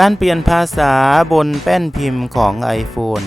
การเปลี่ยนภาษาบนแป้นพิมพ์ของ iPhone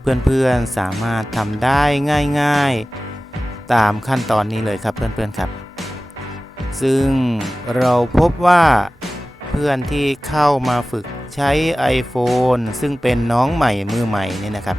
เพื่อนๆสามารถทำได้ง่ายๆ ตามขั้นตอนนี้เลยครับเพื่อนๆครับ ซึ่งเราพบว่าเพื่อนที่เข้ามาฝึกใช้ iPhone ซึ่งเป็นน้องใหม่มือใหม่นี่นะครับ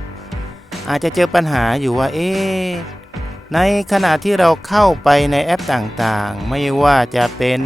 อาจจะเจอปัญหาอยู่ว่าเอ๊ในขณะที่เราเข้าไปในแอปต่างๆ ไม่ว่าจะเป็น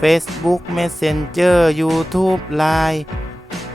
Facebook Messenger YouTube Line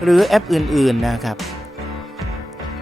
หรือแอปอื่นๆนะครับ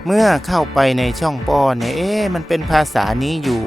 เมื่อเข้าไปในช่องป้อนเนี่ยเอ๊ะมันเป็นภาษานี้อยู่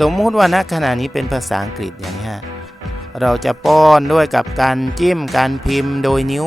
สมมุติว่าณขณะนี้เป็นภาษาอังกฤษอย่างนี้ฮะเราจะป้อนด้วยกับการจิ้มการพิมพ์โดยนิ้ว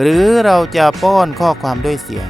หรือเราจะป้อนข้อความด้วยเสียง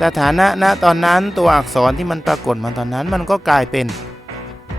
สถานะณตอนนั้นตัวอักษรที่มันปรากฏมาตอนนั้น มันก็กลายเป็น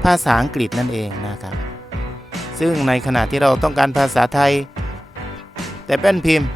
ภาษาอังกฤษนั่นเองนะครับ ซึ่งในขณะที่เราต้องการภาษาไทย แต่แป้นพิมพ์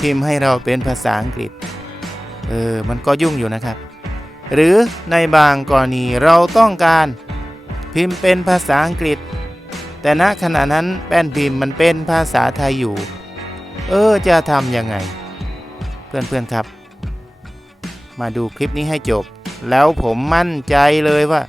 พิมพ์ให้เราเป็นภาษาอังกฤษ เออ มันก็ยุ่งอยู่นะครับ หรือในบางกรณีเราต้องการพิมพ์เป็นภาษาอังกฤษ แต่ณขณะนั้นแป้นพิมพ์มันเป็นภาษาไทยอยู่ เออ จะทำยังไง เพื่อนๆครับ มาดูคลิปนี้ให้จบ แล้วผมมั่นใจเลยว่า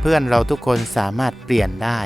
เพื่อนเราทุกคนสามารถเปลี่ยนได้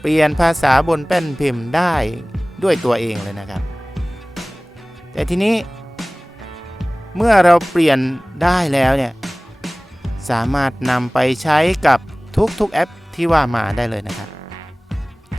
เปลี่ยนภาษาบนแป้นพิมพ์ได้ด้วยตัวเองเลยนะครับ แต่ทีนี้ เมื่อเราเปลี่ยนได้แล้วเนี่ยสามารถนำไปใช้กับทุกๆแอปที่ว่ามาได้เลยนะครับ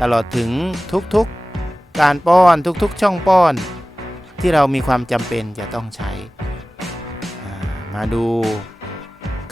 ตลอดถึงทุกๆการป้อนทุกๆ ช่องป้อน ที่เรามีความจำเป็นจะต้องใช้ มาดู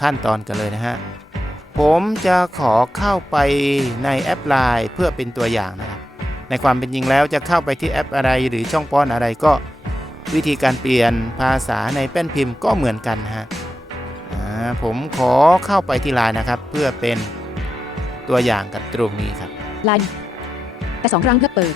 ขั้นตอนกันเลยนะฮะ ผมจะขอเข้าไปในแอป Line เพื่อเป็นตัวอย่างนะครับ ในความเป็นจริงแล้วจะเข้าไปที่แอปอะไรหรือช่องป้อนอะไรก็วิธีการเปลี่ยนภาษาในแป้นพิมพ์ก็เหมือนกันนะฮะอ่าผมขอเข้าไปที่ Line นะครับ เพื่อเป็นตัวอย่างกับตรงนี้ครับไลน์แต่สองครั้งเพื่อเปิด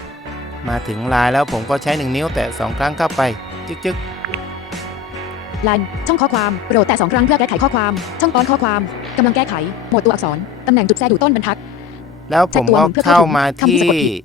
มาถึง Line แล้วผมก็ใช้1นิ้วแตะ2ครั้งเข้าไปจึ๊กจึ๊กไลน์ช่องข้อความโปรดแต่สองครั้งเพื่อแก้ไขข้อความ ช่องตอนข้อความกำลังแก้ไข หมวดตัวอักษร ตำแหน่งจุดแทรกอยู่ต้นบรรทัด แล้วผมก็เข้ามาที่คำที่สะกดผิด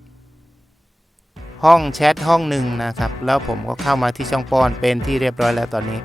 ห้องแชทห้องหนึ่งนะครับ แล้วผมก็เข้ามาที่ช่องป้อนเป็นที่เรียบร้อยแล้วตอนนี้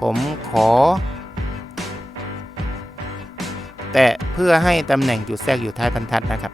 ผมขอ แตะเพื่อให้ตำแหน่งจุดแทรกอยู่ท้ายบรรทัดนะครับ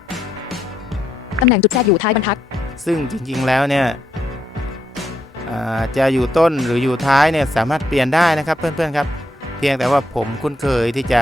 ตำแหน่งจุดแทรกอยู่ท้ายบรรทัด ซึ่งจริงๆแล้วเนี่ยอ่าจะอยู่ต้นหรืออยู่ท้ายเนี่ยสามารถเปลี่ยนได้นะครับเพื่อนๆครับ เพียงแต่ว่าผมคุ้นเคยที่จะ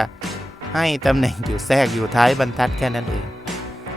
ให้ตำแหน่งจุดแทรกอยู่ท้ายบรรทัดแค่นั้นเอง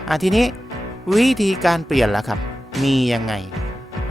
อะทีนี้วิธีการเปลี่ยนล่ะครับ มียังไง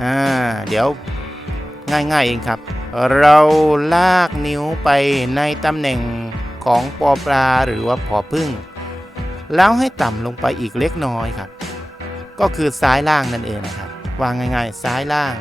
อ่าเดี๋ยวง่ายๆเองครับ เราลากนิ้วไปในตำแหน่งของปอปลาหรือว่าผอพึ่ง แล้วให้ต่ำลงไปอีกเล็กน้อยครับ ก็คือซ้ายล่างนั่นเองนะครับวางง่ายๆ ซ้ายล่าง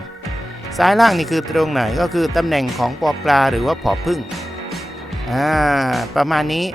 ซ้ายล่างนี่คือตรงไหนก็คือตำแหน่งของปอปลาหรือว่าผอพึ่งอ่าประมาณนี้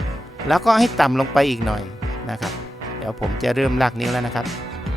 แล้วก็ให้ต่ำลงไปอีกหน่อยนะครับ เดี๋ยวผมจะเริ่มลากนิ้วแล้วนะครับ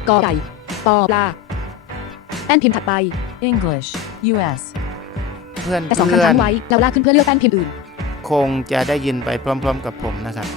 กอไก่ปอปลาแป้นพิมพ์ถัดไป English, US. เพื่อนแต่สองครั้งเพื่อนค้างไว้แล้วลากขึ้นเพื่อเลือกแป้นพิมพ์อื่น คงจะได้ยินไปพร้อม ๆ กับผมนะครับ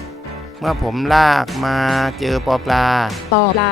เมื่อผมลากมาเจอปอปลา ปอปลา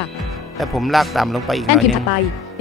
แต่ผมลากต่ำลงไปอีกหแป้นน่อยพิมหพ์นึถังดไป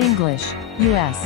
English, US.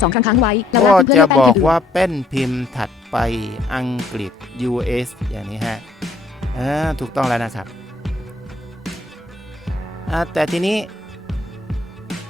แต่สองครั้งค้างไว้แล้วลาก็กขึ้นเพื่อจะเลือกแป้นบอพิกมพ์อื่นว่าแป้นพิมพ์ถัดไปอังกฤษ US อย่างนี้ฮะอ่าถูกต้องแล้วนะครับอ่าแต่ทีนี้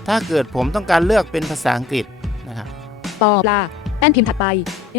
ถ้าเกิดผมต้องการเลือกเป็นภาษาอังกฤษนะครับปอปลาแป้นพิมพ์ถัดไป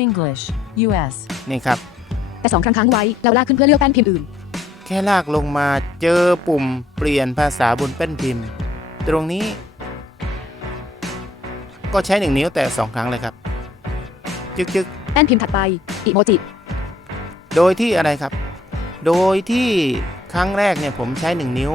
English, US. นี่ครับ แต่สองครั้งค้างไว้แล้วลากขึ้นเพื่อเลือกแป้นพิมพ์อื่น แค่ลากลงมาเจอปุ่มเปลี่ยนภาษาบนแป้นพิมพ์ ตรงนี้ ก็ใช้หนึ่งนิ้วแต่สองครั้งเลยครับ จึกจึกแป้นพิมพ์ถัดไปอีโมจิโดยที่อะไรครับ โดยที่ครั้งแรกเนี่ยผมใช้1นิ้ว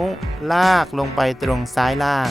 ลากลงไปตรงซ้ายล่าง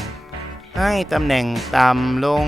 ให้ตำแหน่งต่ำลง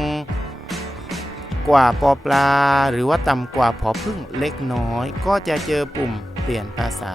กว่าปอปลา หรือว่าต่ำกว่าผอพึ่งเล็กน้อย ก็จะเจอปุ่มเปลี่ยนภาษา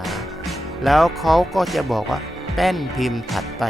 แล้วเขาก็จะบอกว่าแป้นพิมพ์ถัดไป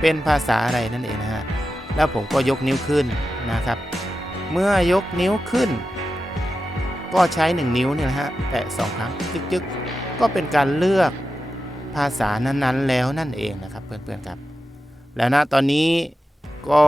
เป็นภาษาอะไรนั่นเองนะฮะ แล้วผมก็ยกนิ้วขึ้นนะครับ เมื่อยกนิ้วขึ้น ก็ใช้ 1 นิ้วเนี่ยนะฮะแตะ2ครั้งจึ๊กๆก็เป็นการเลือกภาษานั้นๆแล้วนั่นเองนะครับเพื่อนๆครับ แล้วนะตอนนี้ก็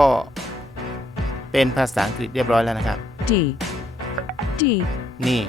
เป็นภาษาอังกฤษเรียบร้อยแล้วนะครับ D. D. นี่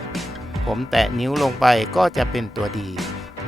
ผมแตะนิ้วลงไปก็จะเป็นตัวดี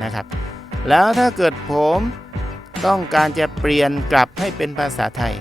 นะครับ แล้วถ้าเกิดผมต้องการจะเปลี่ยนกลับให้เป็นภาษาไทย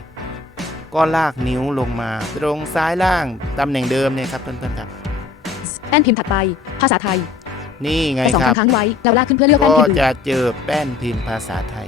ก็ลากนิ้วลงมา ตรงซ้ายล่างตำแหน่งเดิมเนี่ยครับเพื่อนๆครับแป้นพิมพ์ถัดไปภาษาไทย นี่ไงแต่สองคครัรั้บงค้างไว้แล้วลากขึ้นเพื่อเลือกแป้นก็พิมพ์อื่นจะเจอแป้นพิมพ์ภาษาไทย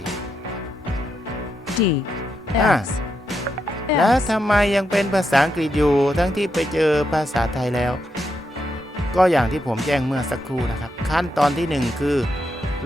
D. Ah. S. แล้ว S. ทำไมยังเป็นภาษาอังกฤษอยู่ทั้งที่ไปเจอภาษาไทยแล้ว ก็อย่างที่ผมแจ้งเมื่อสักครู่นะครับ ขั้นตอนที่หนึ่งคือ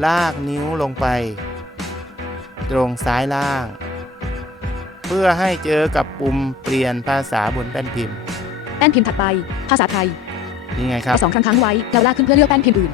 ลากนิ้วลงไป ตรงซ้ายล่างเพื่อให้เจอกับปุ่มเปลี่ยนภาษาบนแป้นพิมพ์ แป้นพิมพ์ถัดไป ภาษาไทยนี่ไงครับแต่สองครั้งค้างไว้แล้วลากขึ้นเพื่อเลือกแป้นพิมพ์อื่น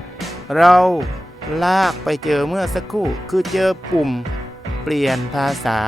เราลากไปเจอเมื่อสักครู่คือเจอปุ่มเปลี่ยนภาษา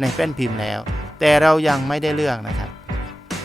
ในแป้นพิมพ์แล้ว แต่เรายังไม่ได้เลือกนะครับ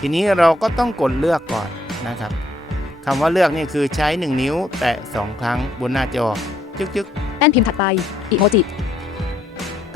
ทีนี้เราก็ต้องกดเลือกก่อนนะครับคำว่าเลือกนี่คือใช้ 1 นิ้วแตะ2ครั้งบนหน้าจอจึกแป้นพิมพ์ถัดไปอีโมจิๆ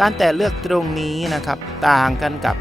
การแตะเลือกตรงนี้นะครับ ต่างกันกับ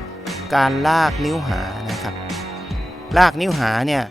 การลากนิ้วหานะครับ ลากนิ้วหาเนี่ย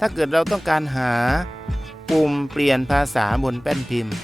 ถ้าเกิดเราต้องการหาปุ่มเปลี่ยนภาษาบนแป้นพิมพ์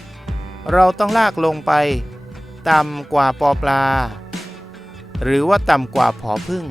เราต้องลากลงไปต่ำกว่าปอปลา หรือว่าต่ำกว่าผอพึ่ง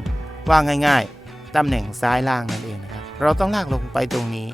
ว่าง่ายๆตำแหน่งซ้ายล่างนั่นเองนะครับ เราต้องลากลงไปตรงนี้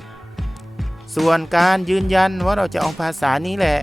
ส่วนการยืนยันว่าเราจะเอาภาษานี้แหละ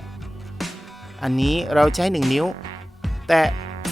อันนี้เราใช้ 1 นิ้ว แตะ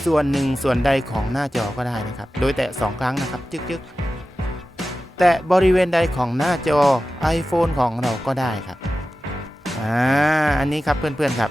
ส่วนหนึ่งส่วนใดของหน้าจอก็ได้นะครับ โดยแตะ 2 ครั้งนะครับจึกๆ แตะบริเวณใดของหน้าจอ iPhone ของเราก็ได้ครับ อ่า อันนี้ครับเพื่อนๆครับ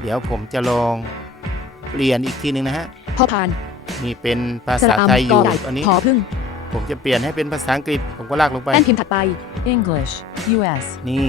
เดี๋ยวผมจะลองเปลี่ยนอีกทีหนึ่งนะฮะพอพานนี่เป็นภาสษาระไทยอำอกยู่ไก่อันนี้พอพึ่งผมจะเปลี่ยนให้เป็นภาษาอังกฤษ ผมก็ลากลงไปแป้นพิมพ์ถัดไป English. U.S. นี่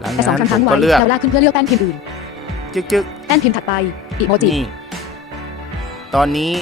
หลังแต่จากสองนั้ครั้นงผค้ามงไว้ก็เลือกแล้วลากขึ้นเพื่อเลือกแป้นพิมพ์อื่น จึกแป้นพิมพ์ถัดไปอีโมๆจินี่ ตอนนี้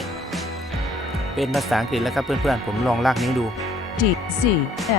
เป็นภาษาอังกฤษแล้วครับเพื่อนๆ ผมลองลากนิ้วดู D. C.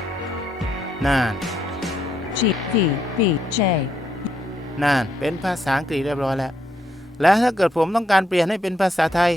F. น่าน G. V. B. J. น่าน เป็นภาษาอังกฤษเรียบร้อยแล้ว และถ้าเกิดผมต้องการเปลี่ยนให้เป็นภาษาไทย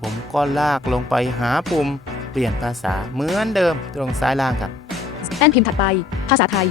ผมก็ลากลงไปหาปุ่ม เปลี่ยนภาษาเหมือนเดิมตรงซ้ายล่างครับแป้นพิมพ์ถัดไป ภาษาไทย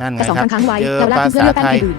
นั่นไงแต่สองคครับรั้งค้างไว้เจอแล้วลากภาขึ้นเพื่อษาเลือกแป้นไทยพิมพ์อื่น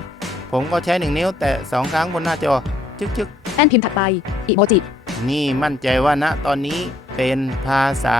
ผมก็ใช้หนึ่งนิ้วแตะสองครั้งบนหน้าจอจึกแป้นพิมพ์ถัดไปอีโมจิๆนี่มั่นใจว่าณตอนนี้เป็นภาษา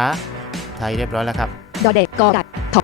ไทยเรียบร้อยแล้วครับ ดอเด็กกอดัดถอ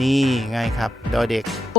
นี่ไงครับดอเด็ก โอ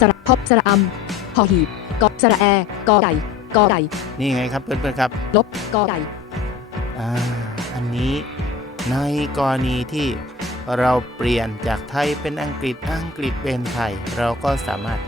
สระพบสระอำพอหีบกอสระแอ กอไก่กอไก่นี่ไงครับเพื่อนๆครับ ลบกอไก่อ่าอันนี้ในกรณีที่เราเปลี่ยนจากไทยเป็นอังกฤษอังกฤษเป็นไทย เราก็สามารถ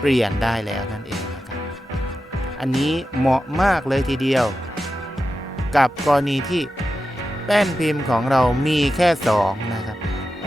เปลี่ยนได้แล้วนั่นเองนะครับ อันนี้เหมาะมากเลยทีเดียว กับกรณีที่แป้นพิมพ์ของเรามีแค่ 2 นะครับ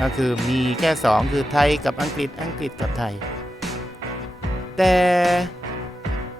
ก็คือมีแค่ 2 คือไทยกับอังกฤษอังกฤษกับไทย แต่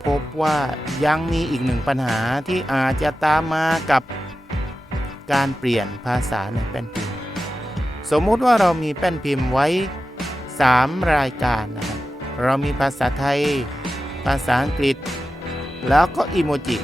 พบว่ายังมีอีกหนึ่งปัญหาที่อาจจะตามมากับการเปลี่ยนภาษาในแป้นพิมพ์ สมมุติว่าเรามีแป้นพิมพ์ไว้ 3 รายการนะ เรามีภาษาไทย ภาษาอังกฤษ แล้วก็อีโมจิ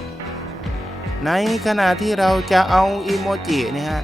ในขณะที่เราจะเอาอีโมจินะฮะ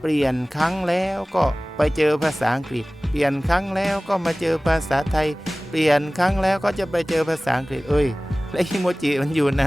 เปลี่ยนครั้งแล้วก็ไปเจอภาษาอังกฤษ เปลี่ยนครั้งแล้วก็มาเจอภาษาไทย เปลี่ยนครั้งแล้วก็จะไปเจอภาษาอังกฤษ เอ้ย แล้วอีโมจิมันอยู่ไหน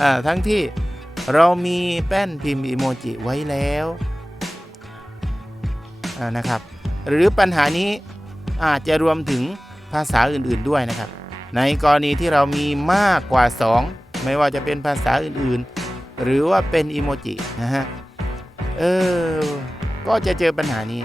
อ่า ทั้งที่เรามีแป้นพิมพ์อีโมจิไว้แล้วอ่านะครับ หรือปัญหานี้ อาจจะรวมถึงภาษาอื่นๆด้วยนะครับ ในกรณีที่เรามีมากกว่า 2 ไม่ว่าจะเป็นภาษาอื่นๆ หรือว่าเป็นอีโมจินะฮะเออก็จะเจอปัญหานี้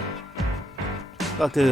ก็คือ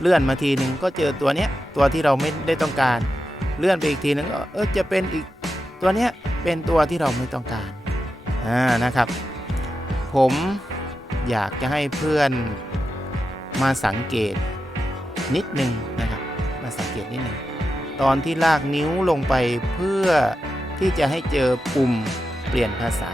เลื่อนมาทีหนึ่งก็เจอตัวเนี้ยตัวที่เราไม่ได้ต้องการ เลื่อนไปอีกทีนึงก็เออจะเป็นอีกตัวเนี้ยเป็นตัวที่เราไม่ต้องการอ่านะครับ ผมอยากจะให้เพื่อนมาสังเกต นิดนึงนะครับ มาสังเกตนิดนึงตอนที่ลากนิ้วลงไปเพื่อที่จะให้เจอปุ่มเปลี่ยนภาษา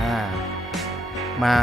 อ่ามา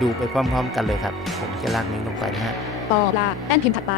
ดูไปพร้อมๆกันเลยครับ ผมจะลากนิ้วลงไปนะฮะปอปลาแป้นพิมพ์ถัดไป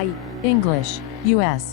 English. U.S.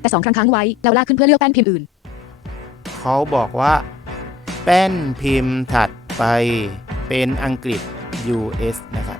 แต่สองครั้งค้างไว้แล้วลากขึ้นเพื่อเลือกแป้นพิมพ์อื่น เขาบอกว่า แป้นพิมพ์ถัดไปเป็นอังกฤษ US นะครับ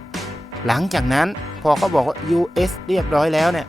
หลังจากนั้น พอเขาบอกว่า US เรียบร้อยแล้วเนี่ย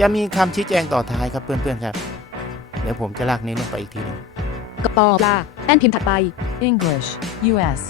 จะมีคำชี้แจงต่อท้ายครับเพื่อนๆครับ เดี๋ยวผมจะลากนี้วลงไปอีกทีหนึงกปอปลาแป้นพิมพ์ถัดไป English, US.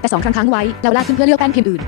แต่สองครั้งค้างไว้แล้วลากขึ้นเพื่อเลือกแป้นพิมพ์อื่น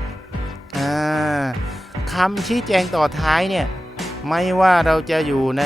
อ่าคำชี้แจงต่อท้ายเนี่ย ไม่ว่าเราจะอยู่ใน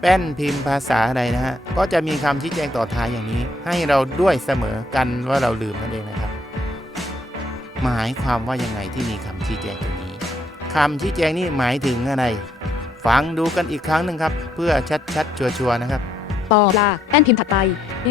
แป้นพิมพ์ภาษาอะไรนะฮะ ก็จะมีคำชี้แจงต่อท้ายอย่างนี้ ให้เราด้วยเสมอกันว่าเราลืมนั่นเองนะครับ หมายความว่ายังไงที่มีคำชี้แจงตรงนี้คำชี้แจงนี่หมายถึงอะไร ฟังดูกันอีกครั้งหนึ่งครับ เพื่อชัดๆชัวร์ๆนะครับปอปลาแป้นพิมพ์ถัดไป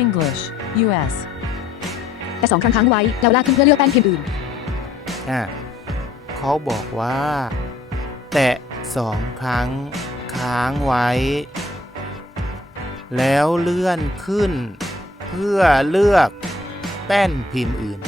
English, US. แต่สองครั้งค้างไว้แล้วลากขึ้นเพื่อเลือกแป้นพิมพ์อื่นอ่าเขาบอกว่า แตะสองครั้งค้างไว้ แล้วเลื่อนขึ้น เพื่อเลือกแป้นพิมพ์อื่น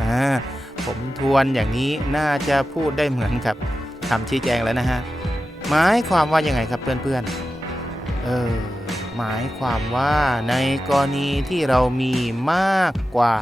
อ่า ผมทวนอย่างนี้น่าจะพูดได้เหมือนกับคำชี้แจงแล้วนะฮะหมายความว่ายังไงครับเพื่อนๆ เออหมายความว่าในกรณีที่เรามีมากกว่า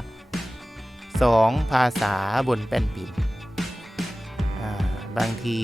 2 ภาษาบนแป้นพิมพ์บางที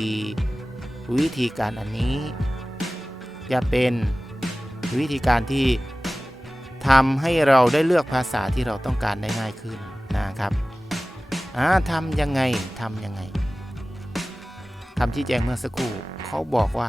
วิธีการอันนี้ จะเป็นวิธีการที่ทำให้เราได้เลือกภาษาที่เราต้องการได้ง่ายขึ้นนะครับ อ่าทำยังไงทำยังไงคำชี้แจงเมื่อสักครู่เขาบอกว่า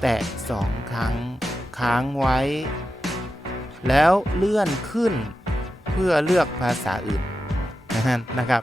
แตะสองครั้งค้างไว้ แล้วเลื่อนขึ้นเพื่อเลือกภาษาอื่นนะครับ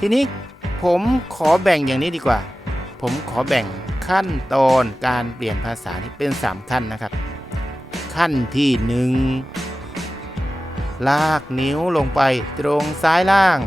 ทีนี้ผมขอแบ่งอย่างนี้ดีกว่า ผมขอแบ่งขั้นตอนการเปลี่ยนภาษานี่เป็น 3 ขั้นนะครับ ขั้นที่ 1 ลากนิ้วลงไปตรงซ้ายล่าง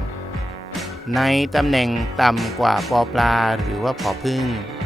ในตำแหน่งต่ำกว่าปอปลาหรือว่าพอพึ่ง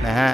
นะฮะ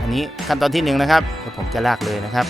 อันนี้ขั้นตอนที่1นะครับเดี๋ยวผมจะลากเลยนะครับ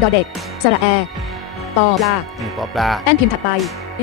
ดอเด็ก สระแอ ปอปลานี่ปอปลา แป้นพิมพ์ถัดไป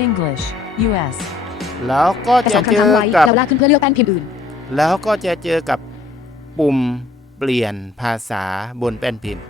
English, US. แล้วก็แต่สจะองครั้งเจค้างอไว้กับแล้วลากขึ้นเพื่อเลือกแป้นพิมพ์อื่น แล้วก็จะเจอกับปุ่มเปลี่ยนภาษาบนแป้นพิมพ์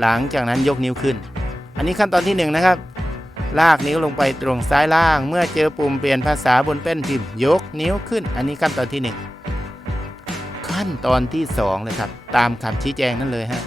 หลังจากนั้นยกนิ้วขึ้น อันนี้ขั้นตอนที่หนึ่งนะครับ ลากนิ้วลงไปตรงซ้ายล่าง เมื่อเจอปุ่มเปลี่ยนภาษาบนแป้นพิมพ์ยกนิ้วขึ้น อันนี้ขั้นตอนที่หนึ่งขั้นตอนที่สองเลยครับ ตามคำชี้แจงนั่นเลยฮะ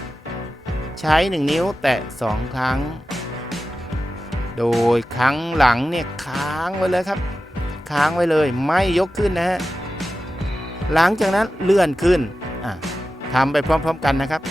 ใช้หนึ่งนิ้วแตะสองครั้ง โดยครั้งหลังเนี่ยค้างไว้เลยครับ ค้างไว้เลยไม่ยกขึ้นนะฮะ หลังจากนั้นเลื่อนขึ้นอะทำไปพร้อม ๆ กันนะครับ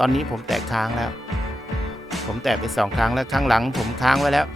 ตอนนี้ผมแตะค้างแล้ว ผมแตะไปสองครั้งแล้วครั้งหลัง ผมค้างไว้แล้ว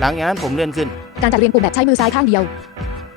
หลังจากนั้นผมเลื่อนขึ้น การจัดเรียงปุ่มแบบใช้มือซ้ายข้างเดียว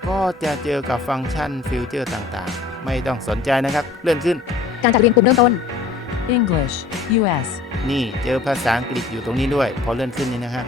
ก็จะเจอกับฟังก์ชันฟิวเจอร์ต่างๆ ไม่ต้องสนใจนะครับ เลื่อนขึ้น การจัดเรียงปุ่มเริ่มต้น English, US. นี่เจอภาษาอังกฤษอยู่ตรงนี้ด้วย พอเลื่อนขึ้นนี่นะครับ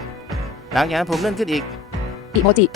หลังจากนั้นผมเลื่อนขึ้นอีกอิโมจิ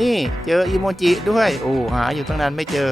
นี่เจออีโมจิด้วยโอ้หาอยู่ตั้งนานไม่เจอ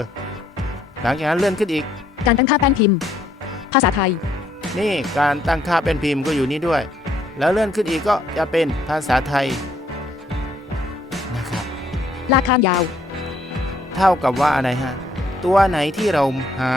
หลังจากนั้นเลื่อนขึ้นอีก การตั้งค่าแป้นพิมพ์ ภาษาไทย นี่การตั้งค่าเป็นพิมพ์ก็อยู่นี่ด้วย แล้วเลื่อนขึ้นอีกก็จะเป็นภาษาไทยนะครับลากข้ามยาว เท่ากับว่าอะไรฮะ ตัวไหนที่เราหา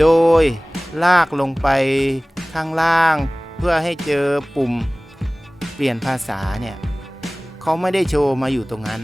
โดยลากลงไปข้างล่าง เพื่อให้เจอปุ่มเปลี่ยนภาษาเนี่ยเขาไม่ได้โชว์มาอยู่ตรงนั้น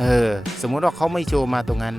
เออ สมมุติว่าเขาไม่โชว์มาตรงนั้น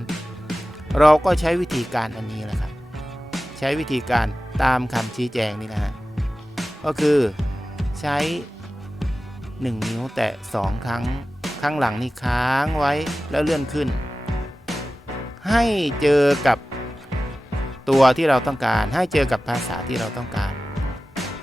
เราก็ใช้วิธีการอันนี้แหละครับ ใช้วิธีการตามคำชี้แจงนี่นะฮะก็คือใช้ 1 นิ้วแตะ 2 ครั้งข้างหลังนี่ค้างไว้แล้วเลื่อนขึ้น ให้เจอกับตัวที่เราต้องการ ให้เจอกับภาษาที่เราต้องการ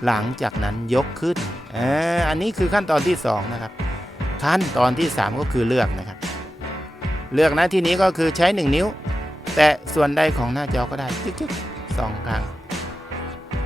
หลังจากนั้นยกขึ้นอ,อันนี้คือขั้นตอนที่ 2 นะครับ ขั้นตอนที่ 3 ก็คือเลือกนะครับ เลือกนะที่นี้ก็คือใช้ 1 นิ้ว แตะส่วนใดของหน้าจอก็ได้จึ๊กๆ สองครั้ง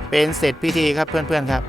เป็นเสร็จพิธีครับเพื่อนๆครับ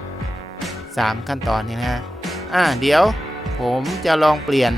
3 ขั้นตอนนี้นะฮะอ่าเดี๋ยวผมจะลองเปลี่ยน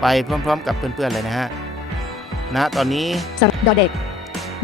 ไปพร้อมๆ กับเพื่อนๆเลยนะฮะณตอนนี้สระดอเด็ก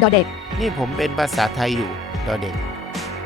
ดอเด็ก นี่ผมเป็นภาษาไทยอยู่ดอเด็ก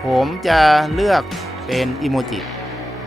ผมจะเลือกเป็นอิโมจิ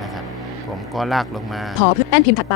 นะครับ ผมก็ลากลงมาพอพึ่งแป้นพิมพ์ถัดไป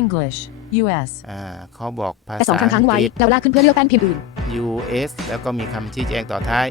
English, US. อ่าเขาบอกภาแต่สอษางครั้งค้างอังไว้กฤษแล้วลากขึ้นเพื่อเลือกแป้นพิมพ์อื่น US แล้วก็มีคำชี้แจงต่อท้าย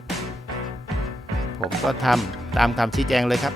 ผมก็ทำตามคำชี้แจงเลยครับ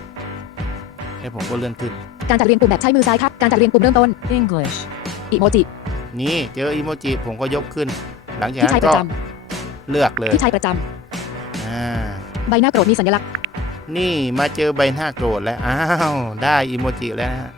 แล้วผมก็เลื่อนขึ้น การจัดเรียงปุ่มแบบใช้มือซ้ายครับ การจัดเรียงปุ่มเริ่มต้น English. อีโมจิ นี่เจออีโมจิผมก็ยกขึ้น หลังจากที่นั้ใช้นปก็ระจเลือกเลยำที่ใช้ประจำอ่าใบหน้าโกรธมีสัญลักษณ์ นี่มาเจอใบหน้าโกรธแล้ว อ้าว ได้อีโมจิแล้วนะฮะ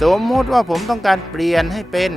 สมมติว่าผมต้องการเปลี่ยนให้เป็น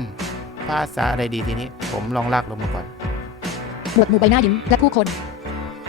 ภาษาอะไรดีทีนี้ ผมลองลากลงมาก่อน หมวดหมู่ใบหน้ายิ้มและผู้คน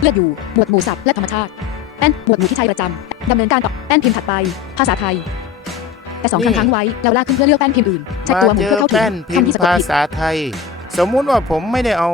เลือกอยู่หมวดหมู่ศัพท์และธรรมชาติแป้นหมวดหมู่ที่ใช้ประจำดำเนินการต่อแป้นพิมพ์ถัดไป ภาษาไทย แต่สองครั้งค้างไว้แล้วลากขึ้นเพื่อเลือกแป้นพิมพ์อื่นเช็คมาตัวหมู่เจอเพื่อเข้าถึแป้งนพิมคำพ์ที่สะกดภาผิดษาไทย สมมุติว่าผมไม่ได้เอา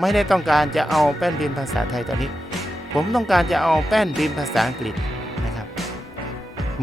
ไม่ได้ต้องการจะเอาแป้นพิมพ์ภาษาไทยตอนนี้ ผมต้องการจะเอาแป้นพิมพ์ภาษาอังกฤษนะครับ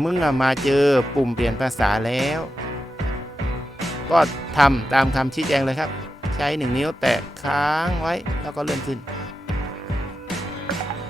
มึงอะมาเจอปุ่มเปลี่ยนภาษาแล้ว ก็ทำตามคำชี้แจงเลยครับ ใช้หนึ่งนิ้วแตะค้างไว้แล้วก็เลื่อนขึ้น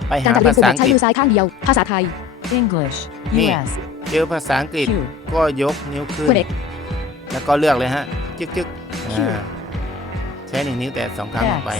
ไปการหาจัดเรียภางปุ่มษาแบบอังใช้กฤษมือซ้ายข้างเดียว ภาษาไทย English. Me. US. เจอภาษาอังกฤษ Q. ก็ยกนิ้วขึ้นเวเด็กแล้วก็เลือกเลยฮะ จึกจึกอ่าใช้หนึ่งนิ้วแต่สองครั้งลงไป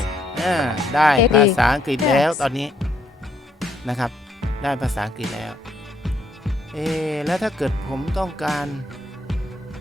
อ่าได้เอฟเอภาษาอังกฤษแล้ว Yes ตอนนี้นะครับ ได้ภาษาอังกฤษแล้ว เอะแล้วถ้าเกิดผมต้องการ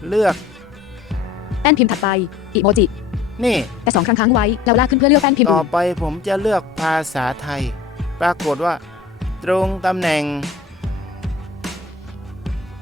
เลือกแป้นพิมพ์ถัดไปอีโมจินี่แต่สองครั้งค้างไว้แล้วลากขึ้นเพื่อเลือกแป้นพิมพ์ต่ออื่นไปผมจะเลือกภาษาไทย ปรากฏว่า ตรงตำแหน่ง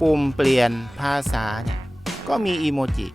ปุ่มเปลี่ยนภาษาเนี่ยก็มีอีโมจิ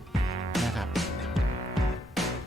นะครับ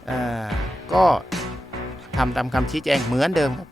อ่าก็ทำตามคำชี้แจงเหมือนเดิมครับ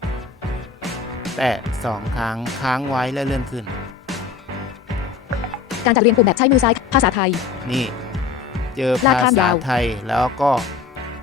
แต่สองครั้งค้างไว้แล้วเลื่อนขึ้น การจัดเรียงปุ่มแบบใช้มือซ้าย ภาษาไทย นี่ เจอภาษาาไทยแล้วก็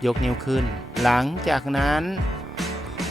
ยกนิ้วขึ้น หลังจากนั้น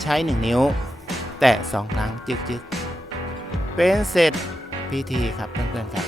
ใช้หนึ่งนิ้ว แตะสองครั้งจึกจึกเป็นเสร็จพิธีครับเพื่อนๆครับ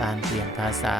การเปลี่ยนภาษา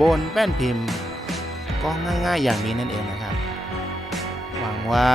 บนแป้นพิมพ์ ก็ง่ายๆอย่างนี้นั่นเองนะครับ หวังว่า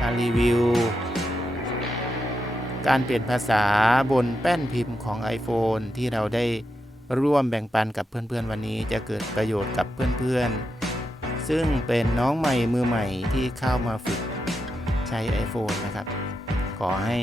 การรีวิว การเปลี่ยนภาษาบนแป้นพิมพ์ของ iPhone ที่เราได้ร่วมแบ่งปันกับเพื่อนๆวันนี้จะเกิดประโยชน์กับเพื่อนๆ ซึ่งเป็นน้องใหม่มือใหม่ที่เข้ามาฝึกใช้ iPhone นะครับ ขอให้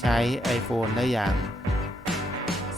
ใช้ iPhone ได้อย่าง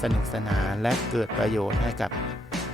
สนุกสนานและเกิดประโยชน์ให้กับ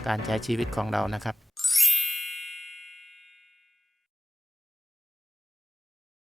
การใช้ชีวิตของเรานะครับ